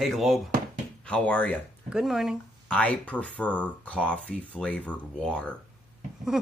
Hey Globe, how are you? Good morning. I prefer coffee flavored water.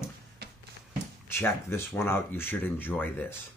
Check this one out. You should enjoy this.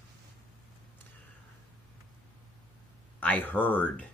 I heard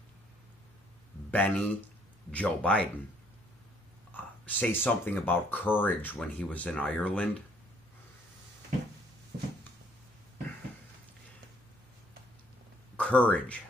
Benny Joe Biden uh, say something about courage when he was in Ireland. Courage.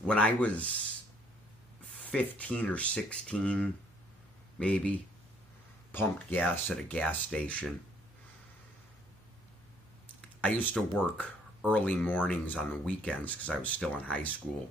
When I was 15 or 16, maybe, pumped gas at a gas station. I used to work early mornings on the weekends because I was still in high school.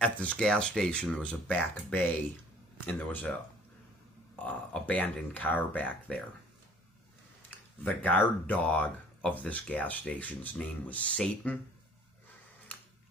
At this gas station, there was a back bay, and there was a uh, abandoned car back there. The guard dog of this gas station's name was Satan.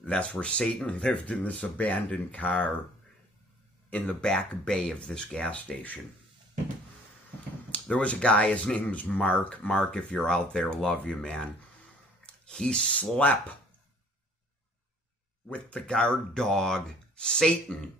That's where Satan lived in this abandoned car in the back bay of this gas station. There was a guy, his name was Mark. Mark, if you're out there, love you, man. He slept with the guard dog, Satan,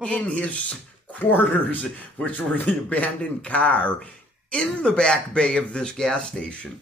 in his quarters, which were the abandoned car, in the back bay of this gas station.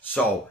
So,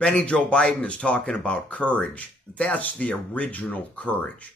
Benny Joe Biden is talking about courage. That's the original courage.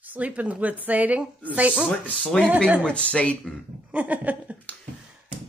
Sleeping with Satan? Satan? Sle- sleeping with Satan.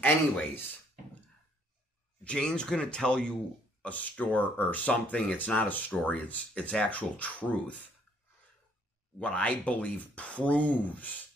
Anyways, Jayne's going to tell you a story or something. It's not a story. It's it's actual truth. What I believe proves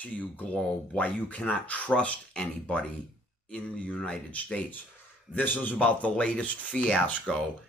to you, Globe, why you cannot trust anybody in the United States. This is about the latest fiasco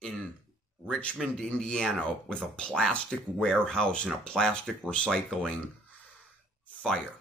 in Richmond, Indiana, with a plastic warehouse and a plastic recycling fire.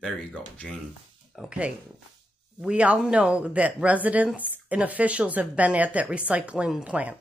There you go, Janie. Okay. We all know that residents and officials have been at that recycling plant.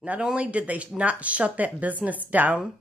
Not only did they not shut that business down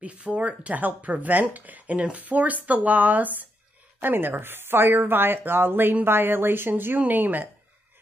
before to help prevent and enforce the laws, I mean, there are fire vi- uh, lane violations, you name it.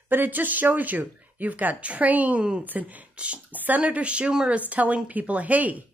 But it just shows you You've got trains, and Senator Schumer is telling people, hey,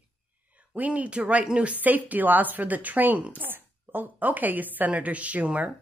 we need to write new safety laws for the trains. Well, okay, Senator Schumer.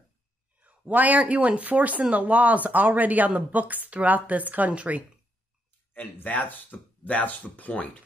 Why aren't you enforcing the laws already on the books throughout this country? And that's the that's the point.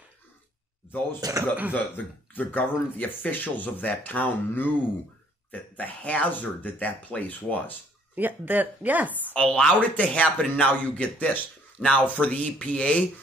Those the, the, the, the government, the officials of that town knew that the hazard that that place was. Yeah, that yes. Allowed it to happen, and now you get this. Now for the EPA,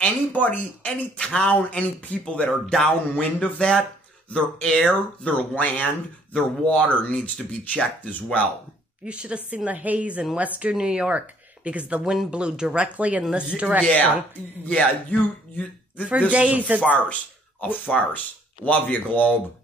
anybody, any town, any people that are downwind of that, their air, their land, their water needs to be checked as well. You should have seen the haze in Western New York because the wind blew directly in this direction. Yeah, yeah. You, you. Th- For this days, is a farce. A farce. Love you, Globe.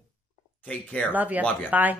Take care. Love you. Love you. Bye.